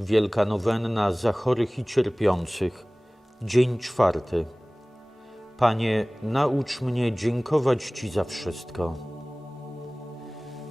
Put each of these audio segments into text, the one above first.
Wielka nowenna za chorych i cierpiących. Dzień czwarty. Panie, naucz mnie dziękować Ci za wszystko.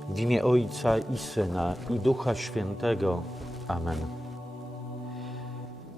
W imię Ojca i Syna i Ducha Świętego. Amen.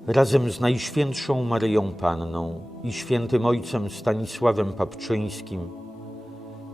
Razem z Najświętszą Maryją Panną i Świętym Ojcem Stanisławem Papczyńskim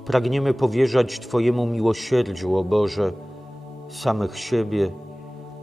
pragniemy powierzać Twojemu miłosierdziu, o Boże, samych siebie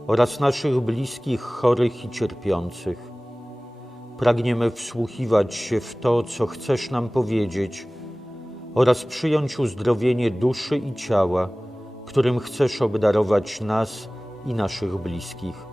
oraz naszych bliskich, chorych i cierpiących. Pragniemy wsłuchiwać się w to, co chcesz nam powiedzieć oraz przyjąć uzdrowienie duszy i ciała, którym chcesz obdarować nas i naszych bliskich.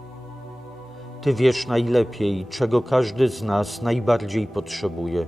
Ty wiesz najlepiej, czego każdy z nas najbardziej potrzebuje.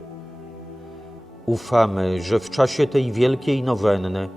Ufamy, że w czasie tej wielkiej nowenny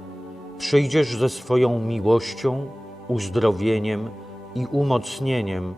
przyjdziesz ze swoją miłością, uzdrowieniem i umocnieniem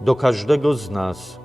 do każdego z nas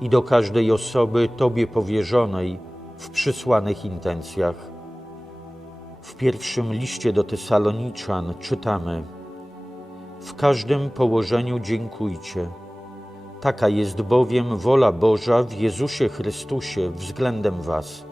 i do każdej osoby Tobie powierzonej w przysłanych intencjach. W pierwszym liście do Tesaloniczan czytamy: W każdym położeniu dziękujcie. Taka jest bowiem wola Boża w Jezusie Chrystusie względem Was.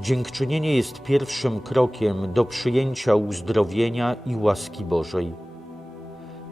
Dziękczynienie jest pierwszym krokiem do przyjęcia uzdrowienia i łaski Bożej.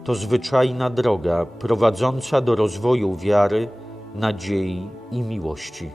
To zwyczajna droga prowadząca do rozwoju wiary, nadziei i miłości.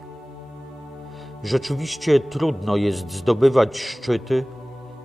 Rzeczywiście trudno jest zdobywać szczyty,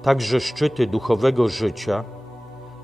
także szczyty duchowego życia,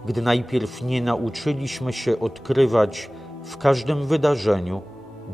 gdy najpierw nie nauczyliśmy się odkrywać w każdym wydarzeniu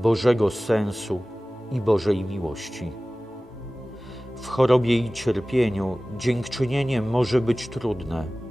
Bożego sensu i Bożej miłości. W chorobie i cierpieniu dziękczynienie może być trudne,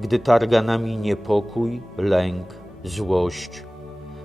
gdy targa nami niepokój, lęk, złość.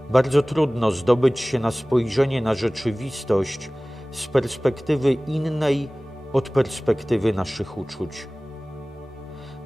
Bardzo trudno zdobyć się na spojrzenie na rzeczywistość z perspektywy innej od perspektywy naszych uczuć.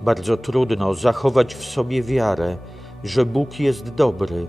Bardzo trudno zachować w sobie wiarę, że Bóg jest dobry,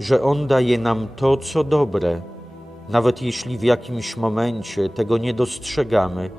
że On daje nam to, co dobre, nawet jeśli w jakimś momencie tego nie dostrzegamy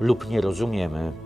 lub nie rozumiemy.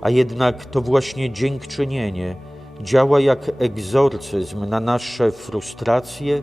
A jednak to właśnie dziękczynienie działa jak egzorcyzm na nasze frustracje,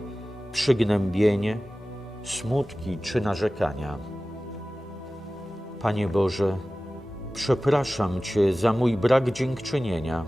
przygnębienie, smutki czy narzekania. Panie Boże, przepraszam Cię za mój brak dziękczynienia,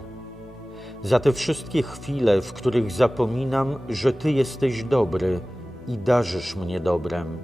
za te wszystkie chwile, w których zapominam, że Ty jesteś dobry i darzysz mnie dobrem,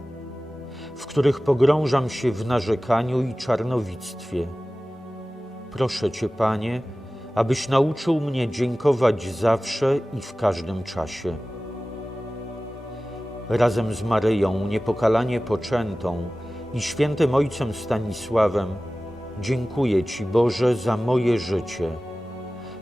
w których pogrążam się w narzekaniu i czarnowictwie. Proszę Cię, Panie, abyś nauczył mnie dziękować zawsze i w każdym czasie. Razem z Maryją, niepokalanie poczętą i świętym Ojcem Stanisławem, dziękuję Ci, Boże, za moje życie,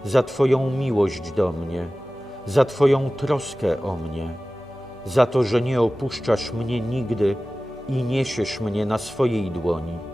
za Twoją miłość do mnie, za Twoją troskę o mnie, za to, że nie opuszczasz mnie nigdy i niesiesz mnie na swojej dłoni.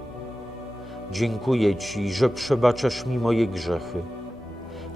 Dziękuję Ci, że przebaczasz mi moje grzechy.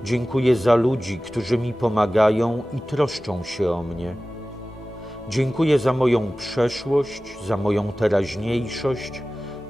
Dziękuję za ludzi, którzy mi pomagają i troszczą się o mnie. Dziękuję za moją przeszłość, za moją teraźniejszość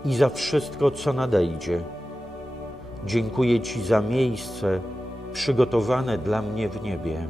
i za wszystko, co nadejdzie. Dziękuję Ci za miejsce przygotowane dla mnie w niebie.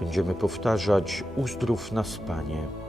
Będziemy powtarzać: Uzdrów nas, Panie.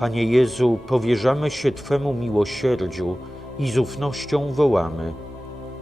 Panie Jezu, powierzamy się Twemu miłosierdziu i z ufnością wołamy: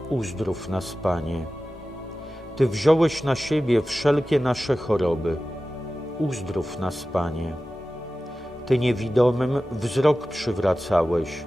Uzdrów nas, Panie. Ty wziąłeś na siebie wszelkie nasze choroby. Uzdrów nas, Panie. Ty niewidomym wzrok przywracałeś.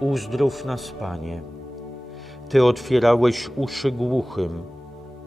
Uzdrów nas, Panie. Ty otwierałeś uszy głuchym.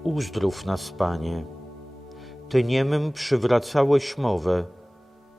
Uzdrów nas, Panie. Ty niemym przywracałeś mowę.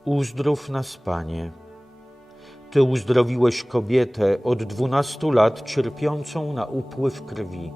Uzdrów nas, Panie. Ty uzdrowiłeś kobietę od dwunastu lat cierpiącą na upływ krwi.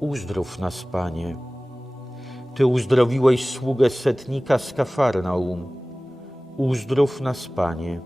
Uzdrów nas, Panie. Ty uzdrowiłeś sługę setnika z Kafarnaum. Uzdrów nas, Panie.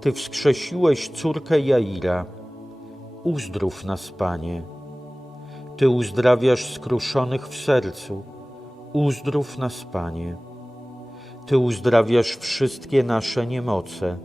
Ty wskrzesiłeś córkę Jaira. Uzdrów nas, Panie. Ty uzdrawiasz skruszonych w sercu. Uzdrów nas, Panie. Ty uzdrawiasz wszystkie nasze niemoce.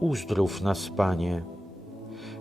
Uzdrów nas, Panie.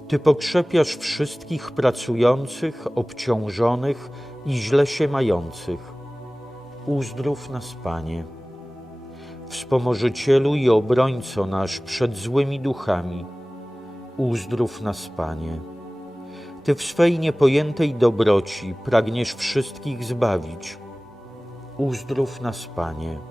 Ty pokrzepiasz wszystkich pracujących, obciążonych i źle się mających. Uzdrów nas, Panie. Wspomożycielu i obrońco nasz przed złymi duchami, uzdrów nas, Panie. Ty w swej niepojętej dobroci pragniesz wszystkich zbawić. Uzdrów nas, Panie.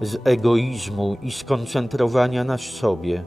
Z egoizmu i skoncentrowania na sobie,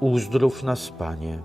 uzdrów nas, Panie.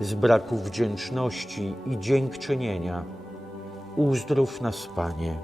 Z braku wdzięczności i dziękczynienia, uzdrów nas, Panie.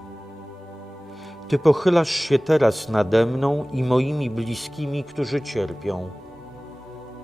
Ty pochylasz się teraz nade mną i moimi bliskimi, którzy cierpią.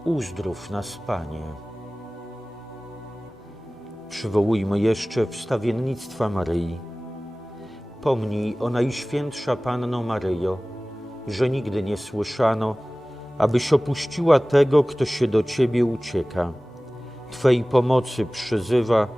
Uzdrów nas, Panie. Przywołujmy jeszcze wstawiennictwa Maryi. Pomnij o Najświętsza Panno Maryjo, że nigdy nie słyszano, abyś opuściła tego, kto się do Ciebie ucieka. Twej pomocy przyzywa,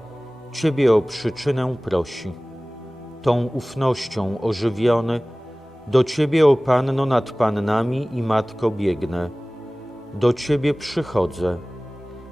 Ciebie o przyczynę prosi. Tą ufnością ożywiony, do Ciebie, o Panno nad Pannami i Matko biegnę. Do Ciebie przychodzę.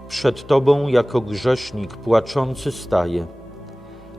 Przed Tobą jako grzesznik płaczący staję.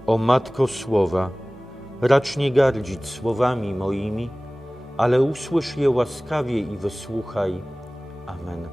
O Matko Słowa, racz nie gardzić słowami moimi, ale usłysz je łaskawie i wysłuchaj. Amen.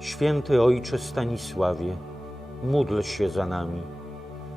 Święty Ojcze Stanisławie, módl się za nami.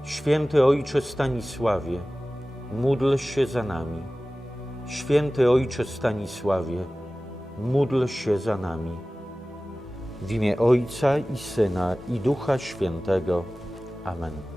Święty Ojcze Stanisławie, módl się za nami. Święty Ojcze Stanisławie, módl się za nami. W imię Ojca i Syna i Ducha Świętego. Amen.